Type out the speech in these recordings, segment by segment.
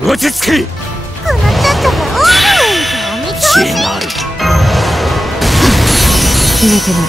落ち着け。このちょっとがオー見通し寝てない。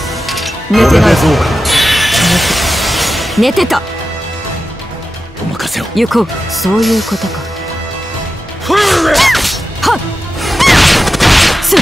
寝てない寝てた。お任せを。行こう。そういうことか。はっすっ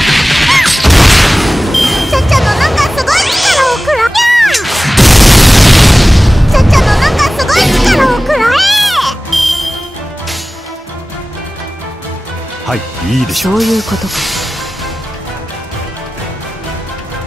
はいいいでしょそういうことか。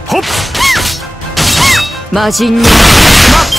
うほっ魔人の真っ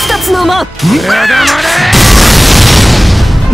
二つの間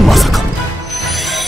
まさか。ち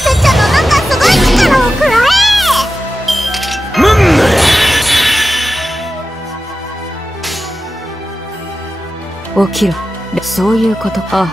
ゃちゃのなんかすごい力をくらムンネ起きろ。そういうこと。かあ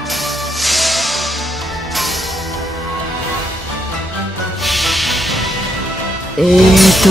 えーと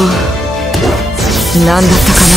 何だったかな？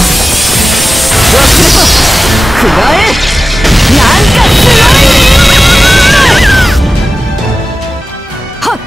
忘れたくがえなんかすごいね。はっ。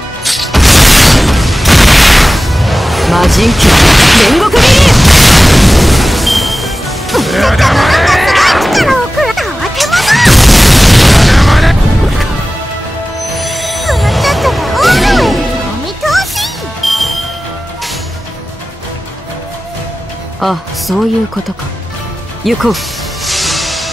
魔人級煉獄斬り。力あそういうことか。行こう。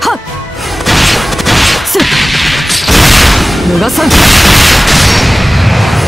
はっ。すっ。脱がさん。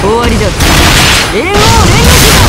終わりだ。英王連こ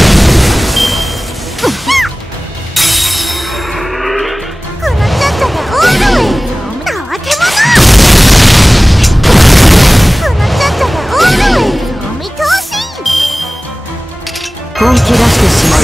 気出してしまう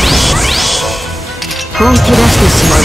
本気出してしまう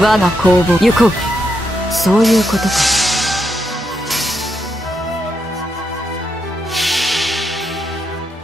我が工房行こう。そういうことか。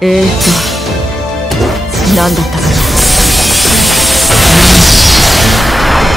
えーと何だったかな。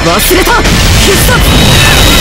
忘れた。必殺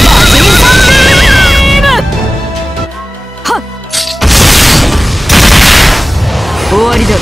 マジンサンビーム。はっ。終わりだ。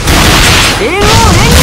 英王連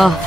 あ。あ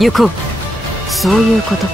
行こう。そういうことか。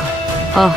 あ。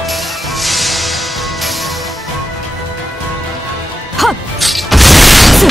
あはっ。す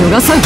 脱がさん。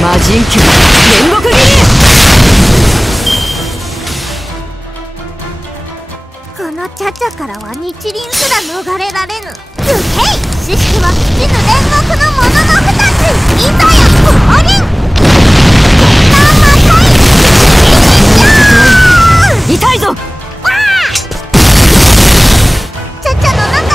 魔人級煉獄斬り。このチャチャからは日輪すら逃れられぬ。受けい知識は死ぬ煉獄のものの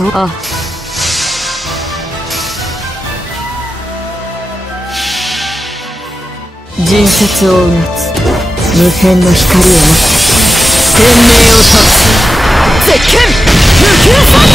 そうあ。人説をうなつ。無辺の光を持って天命を立つ絶剣無休サン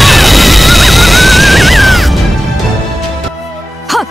はっ。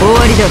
終わりだ。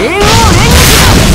英王連撃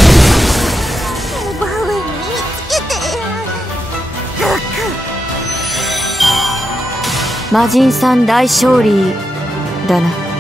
魔人さん大勝利だな。